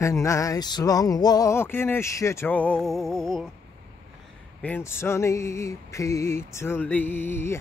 A nice long walk in a shithole in sunny Peterlee.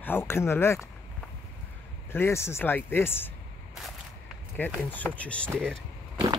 How can they let places like this get in such a state? Looks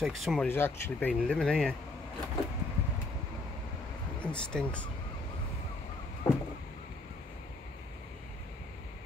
like somebody's actually been living here. It stinks.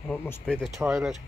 Oh, it must be the toilet.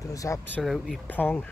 Does absolutely pong.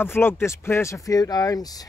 I've vlogged this place a few times.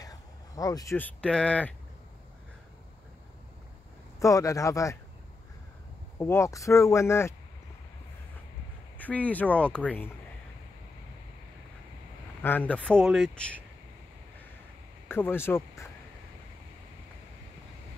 I was just uh, thought I'd have a, a walk through when the trees are all green and the foliage covers up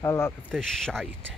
a lot of this shite.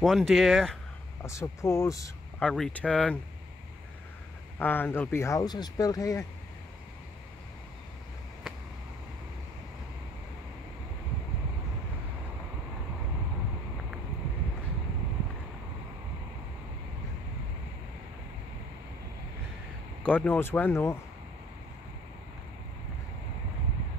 One day I suppose I return and there'll be houses built here. God knows when though.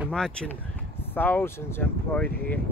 Imagine thousands employed here.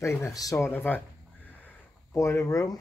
Must be a sort of a boiler room.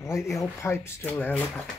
I like the old pipe still there, look at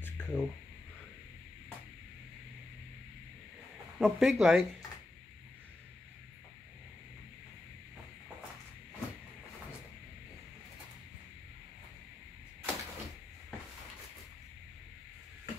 It's cool. Not big like.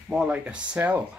More like a cell.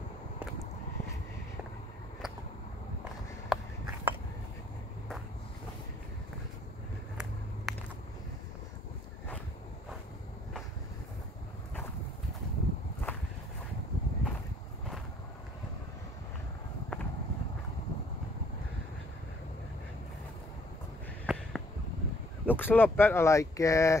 Looks a lot better like uh,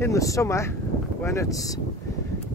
in the summer when it's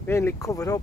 mainly covered up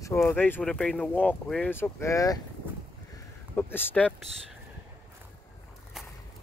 so these would have been the walkways up there up the steps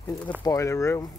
into the boiler room.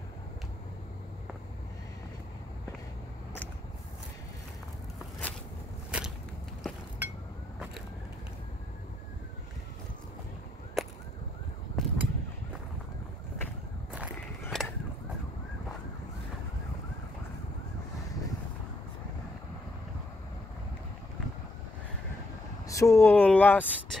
So last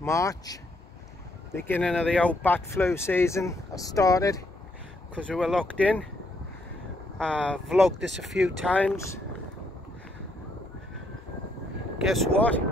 March, beginning of the old bat flu season, I started because we were locked in. I've vlogged this a few times. Guess what? You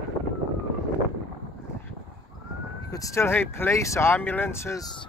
could still hear police, ambulances,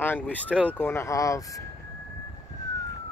and we're still going to have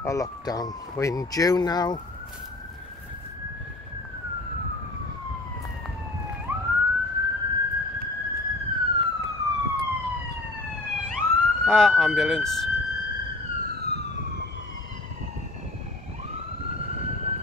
a lockdown. We're in June now. Ah, ambulance.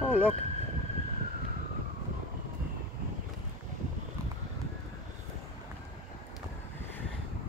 Oh, look.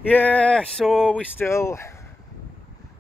Yeah, so we still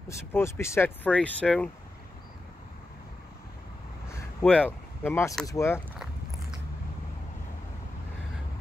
we're supposed to be set free soon. Well, the masses were.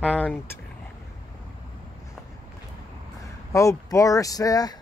And old Boris there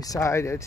decided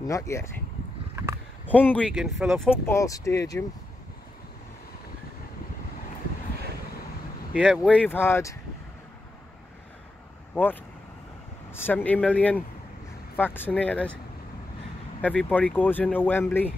not yet. Hungary can fill a football stadium. Yeah, we've had what 70 million vaccinated. Everybody goes into Wembley,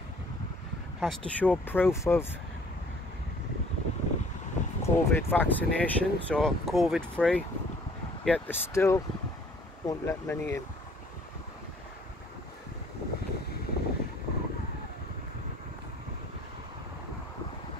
has to show proof of COVID vaccinations or COVID free, yet they still won't let many in.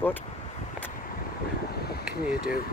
But what can you do?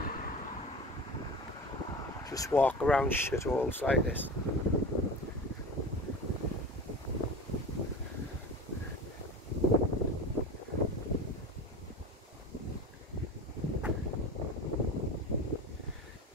Just walk around shitholes like this.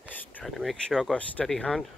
Just trying to make sure I've got a steady hand.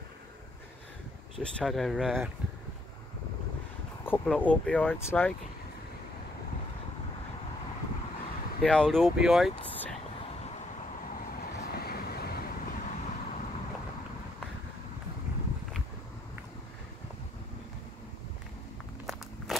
Just had a uh, couple of opioids like. The old opioids.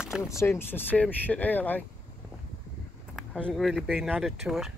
Still seems the same shit here like. Hasn't really been added to it.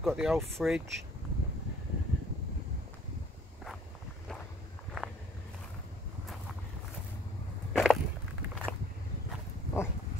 Got the old fridge.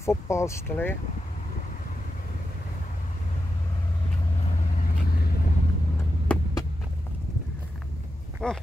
Football still here. Oh,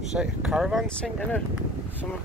it's like a caravan sinking it. Some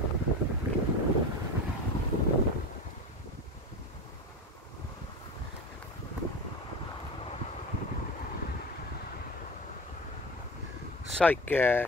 It's like uh,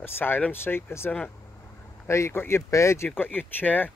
asylum seekers, isn't it? There you've got your bed, you've got your chair.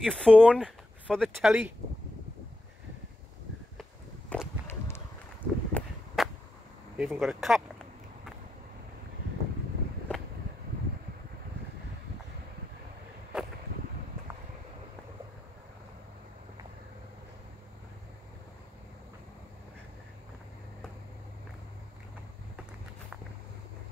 Your phone for the telly. Even got a cup.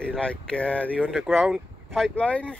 Like uh, the underground pipeline.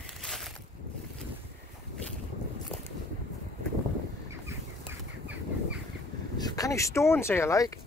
There's kind of stones here like.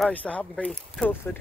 surprised they haven't been pilfered.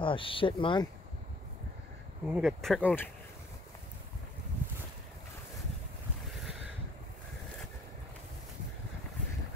Oh shit man. I'm gonna get prickled.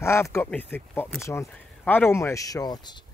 I've got my thick bottoms on. I don't wear shorts.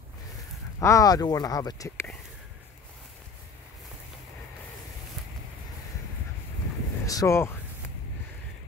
I don't want to have a tick. So,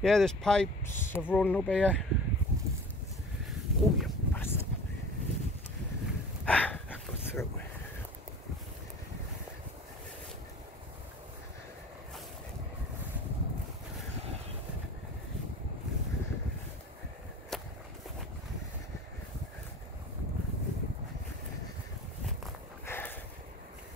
yeah, there's pipes have run up here.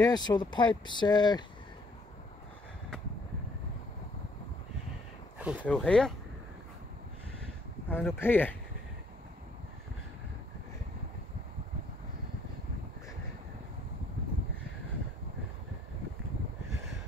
Yeah so the pipes uh, come through here and up here.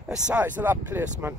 The size of that placement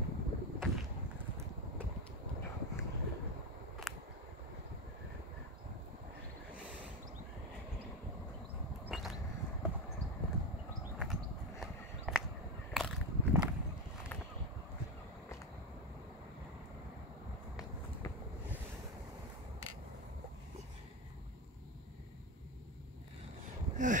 I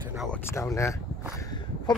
don't know what's down there.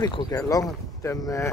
Probably could get along them uh,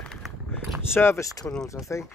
service tunnels, I think.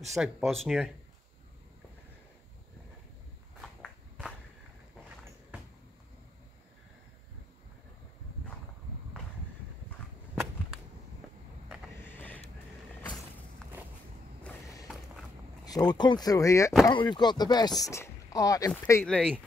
It's like Bosnia. So we come through here and we've got the best art in Peterlee.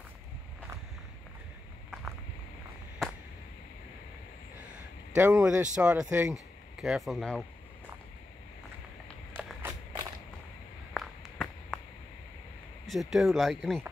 Down with this sort of thing. Careful now. He's a dude like, isn't he?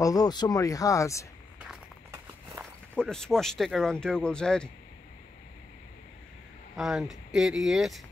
Although somebody has put a swash sticker on Dougal's head and 88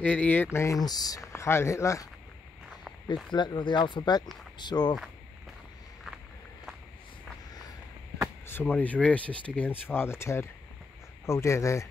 88 means Heil Hitler big letter of the alphabet so somebody's racist against Father Ted Oh dear there.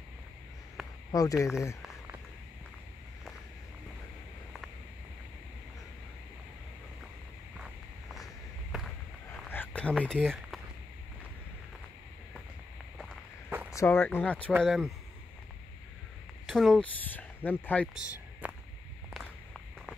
Oh dear there. Ah, clammy dear so I reckon that's where them tunnels them pipes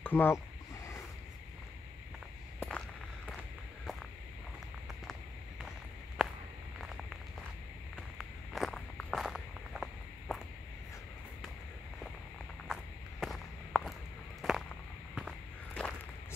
come out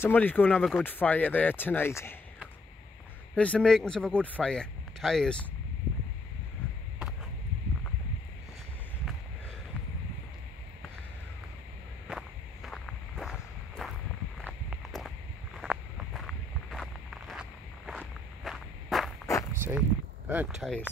Somebody's going to have a good fire there tonight. There's the makings of a good fire. Tyres. See, burnt tyres.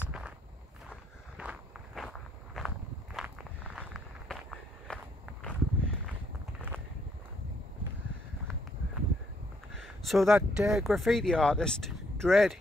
So that uh, graffiti artist, Dread,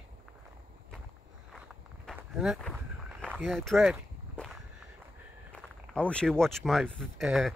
isn't it? Yeah, Dread. I wish you watched my, uh,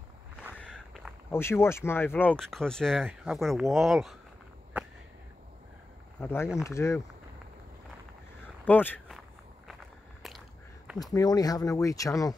I wish you watched my vlogs because uh, I've got a wall I'd like him to do. But with me only having a wee channel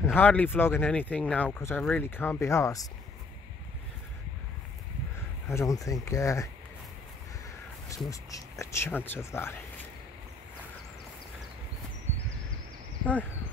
and hardly vlogging anything now because I really can't be asked. I don't think uh, there's much a chance of that.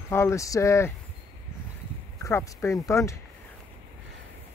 All this uh, crap's been burnt.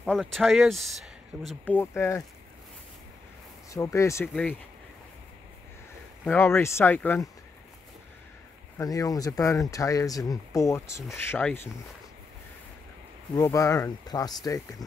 all the tyres there was a boat there so basically we are recycling and the youngs are burning tyres and boats and shite and rubber and plastic and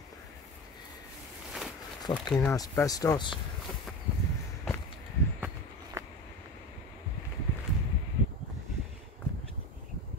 fucking asbestos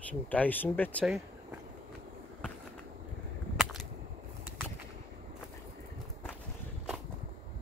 some Dyson bits here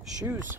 shoes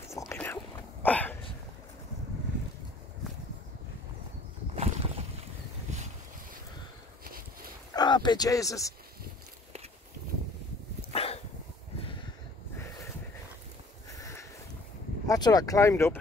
fucking hell ah. Jesus. That's what I climbed up.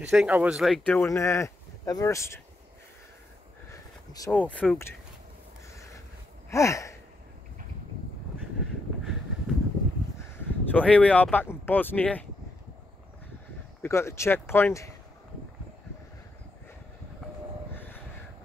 You think I was like doing uh, Everest? I'm so fooked. so here we are back in Bosnia. We got the checkpoint.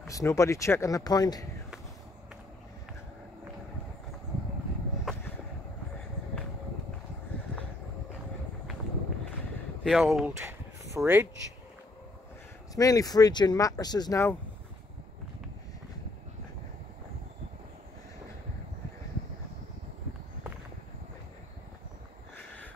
There's nobody checking the point. The old fridge. It's mainly fridge and mattresses now.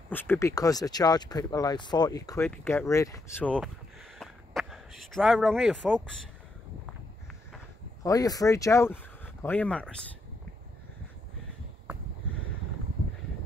Must be because they charge people like 40 quid to get rid. So just drive along here folks. Or your fridge out, or your mattress.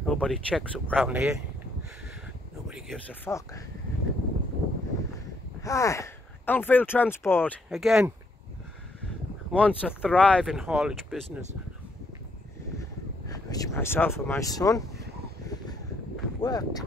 Nobody checks up round here. Gives a fuck. Ah, Elmfield Transport, again, once a thriving haulage business. Which myself and my son worked.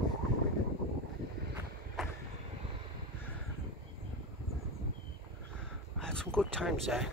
I had some good times there.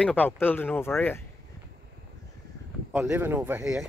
Thing about building over here or living over here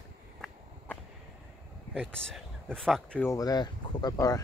it's the factory over there Kookaburra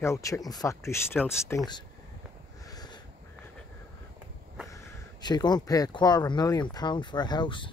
the old chicken factory still stinks. So you're going to pay a quarter of a million pound for a house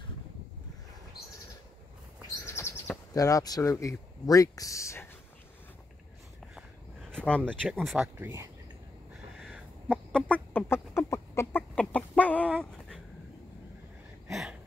that absolutely reeks from the chicken factory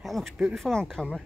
that looks beautiful on camera.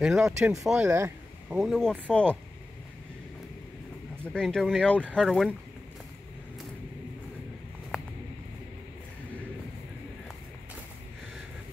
Been a lot of tin foil there. I wonder what for. Have they been doing the old heroin?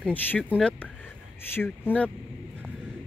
Been shooting up, shooting up,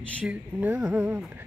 shooting up.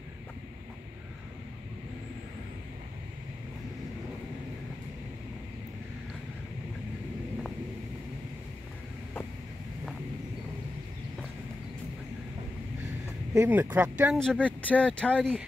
Even the croc den's a bit uh, tidy.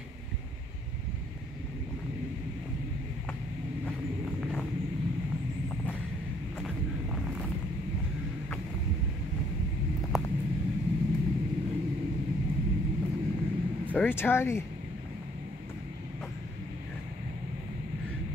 Very tidy.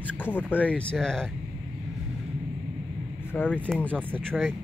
It's covered with these uh, furry things off the tree.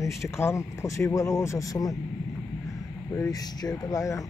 I used to call them pussy willows or something really stupid like that.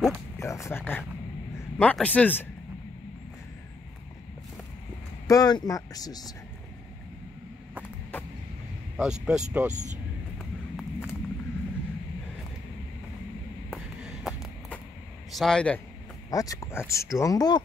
Whoop, you fucker. Mattresses! Burnt mattresses. Asbestos. Cider. That's that's strong, boy.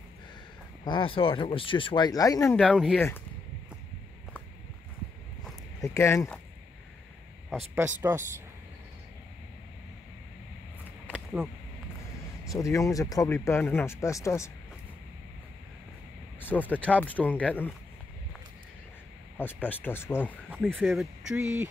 I thought it was just white lightning down here. Again, asbestos. Look, so the youngs are probably burning asbestos. So if the tabs don't get them, asbestos will. My favourite tree.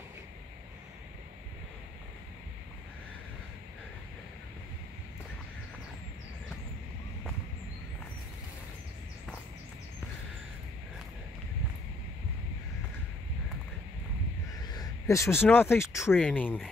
This was Northeast training.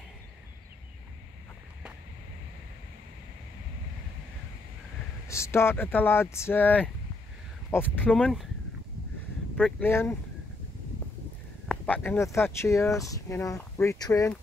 Started the lads uh, off plumbing, bricklaying, back in the Thatcher years, you know, retrain,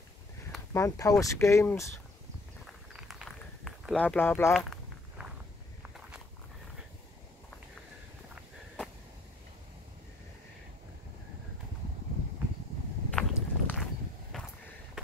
manpower schemes, blah blah blah.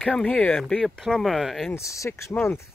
Come here and be a plumber in six months.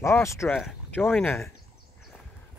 Plasterer, joiner,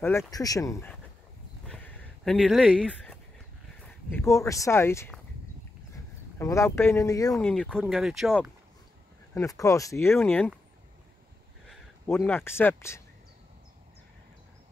electrician. Then you leave, you go to a site, and without being in the union, you couldn't get a job. And of course, the union wouldn't accept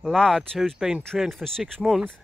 lads who's been trained for six months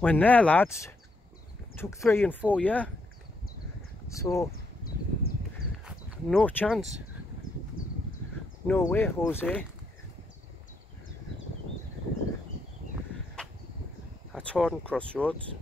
when their lads took three and four years. So, no chance. No way, Jose. That's Horden Crossroads.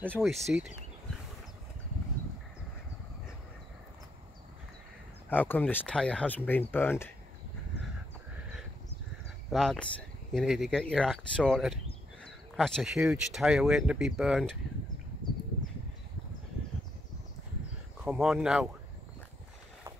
There's always seat. How come this tyre hasn't been burned? Lads, you need to get your act sorted. That's a huge tyre waiting to be burned. Come on now.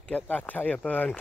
Get that tyre burned.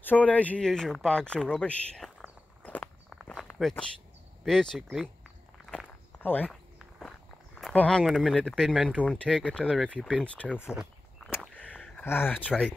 So there's your usual bags of rubbish. Which basically, oh eh? Oh hang on a minute, the bin men don't take it to there if your bin's too full. Ah, that's right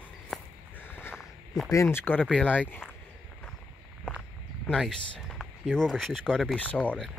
your bin's got to be like nice. Your rubbish has got to be sorted.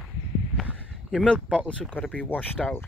Your milk bottles have got to be washed out.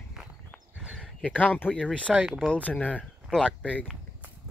You can't put your recyclables in a black big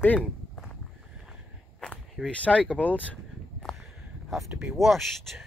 bin. Your recyclables have to be washed.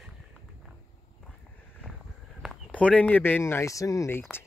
Put in your bin nice and neat.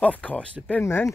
Of course the bin men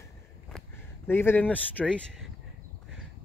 leave it in the street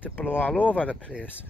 to blow all over the place.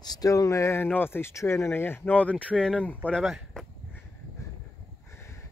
Still uh, northeast training here, northern training, whatever.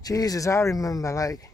Jesus, I remember like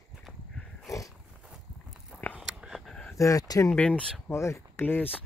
the tin bins, what they glazed,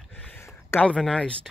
galvanised.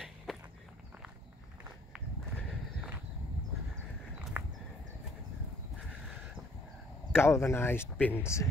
Galvanised bins.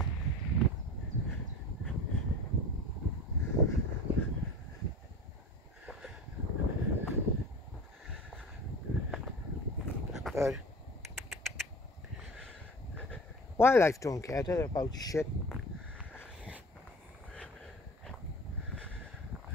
Wildlife don't care, about shit.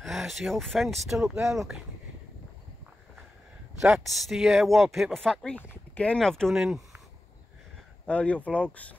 There's the old fence still up there, look. That's the uh, wallpaper factory. Again, I've done in earlier vlogs.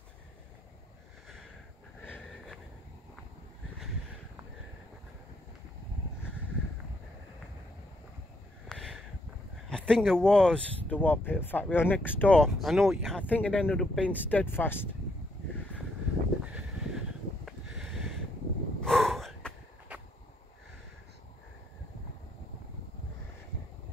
I think it was the wallpaper factory or next door. I know, I think it ended up being steadfast.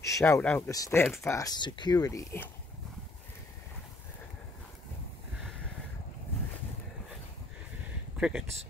Shout out to Steadfast Security. Crickets.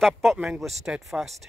That bottom end was steadfast.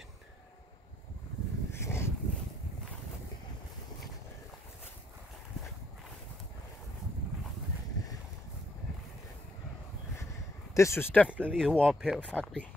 This was definitely the wallpaper factory.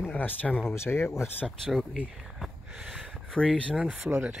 Think the last time I was here it was absolutely freezing and flooded.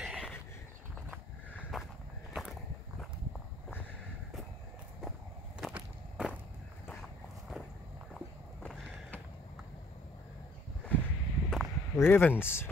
Ravens.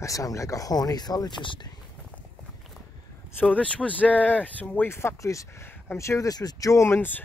I sound like a ornithologist. So this was uh, some wee factories. I'm sure this was Jomans.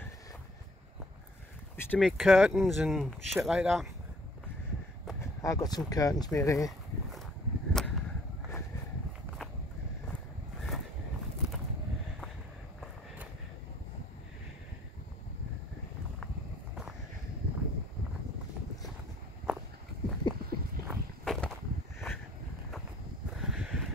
Used to make curtains and shit like that. I've got some curtains made here.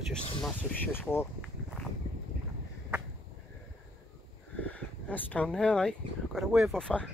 Just a massive shit shithole. That's down there, like. I've got a wave off her.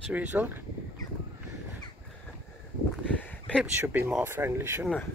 Serious look. People should be more friendly, shouldn't they?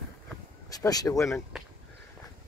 Especially women.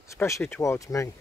Especially towards me.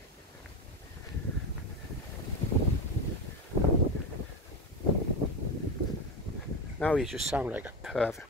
Now you just sound like a pervert.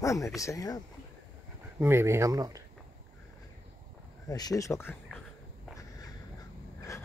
Well, maybe say I am. Maybe I'm not. There she is, look.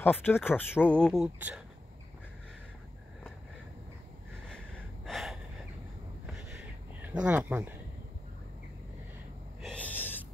Off to the crossroads. Look at that man.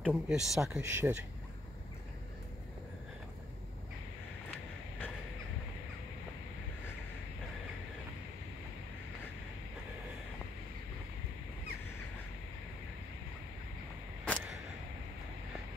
Dump your sack of shit.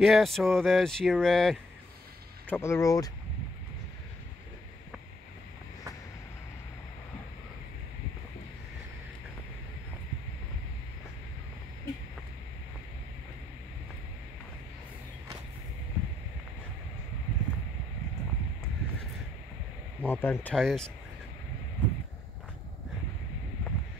Yeah so there's your uh, top of the road. More bent tyres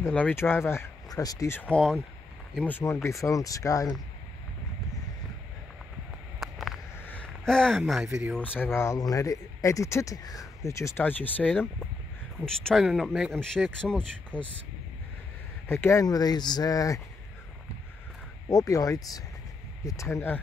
the lorry driver pressed his horn. He must want to be filmed skiving Ah, my videos are all unedited. They're just as you see them. I'm just trying to not make them shake so much because, again, with these uh, opioids, you tend to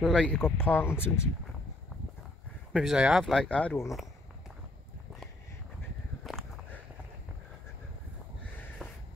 look like you've got Parkinson's. Maybe I have like I don't know.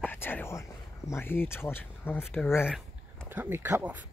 I tell you what, my heat's hot. I have to uh, take my cap off.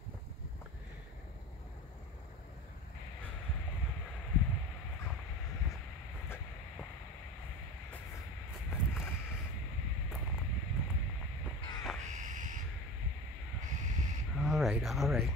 right, all right.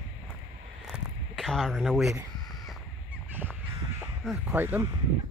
Car away. Ah, quite them.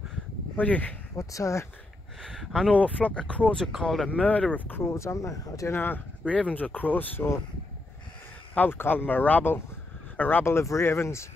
What do you, what's uh, I know a flock of crows are called a murder of crows, aren't they? I don't know, ravens are crows, so I would call them a rabble, a rabble of ravens.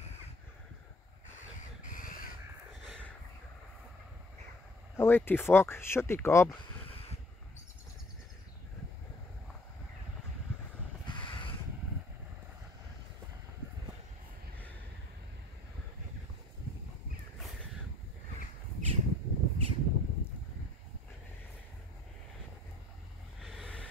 Oh wait, the fuck, shut the gob.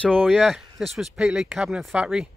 so yeah this was Peterlee Cabinet Factory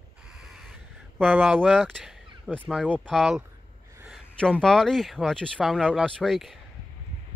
where I worked with my old pal John Bartley who I just found out last week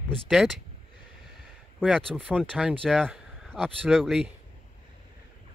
was dead. We had some fun times there. Absolutely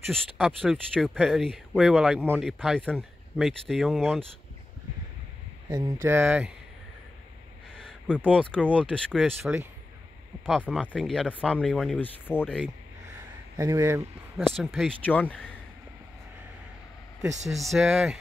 just absolute stupidity. We were like Monty Python meets the young ones. And uh, we both grew old disgracefully apart from I think he had a family when he was 14 anyway rest in peace John. This is uh,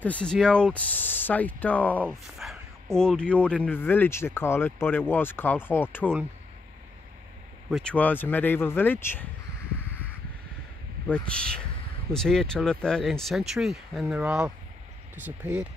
this is the old site of Old Yoden village they call it but it was called Hortun which was a medieval village which was here till the 13th century and they're all disappeared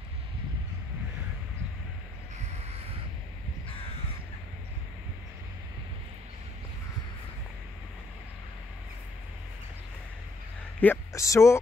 Yep, so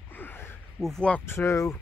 we've walked through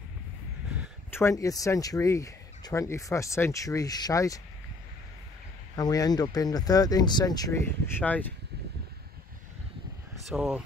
20th century, 21st century shite and we end up in the 13th century shite. So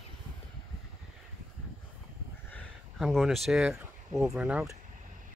I'm going to say over and out.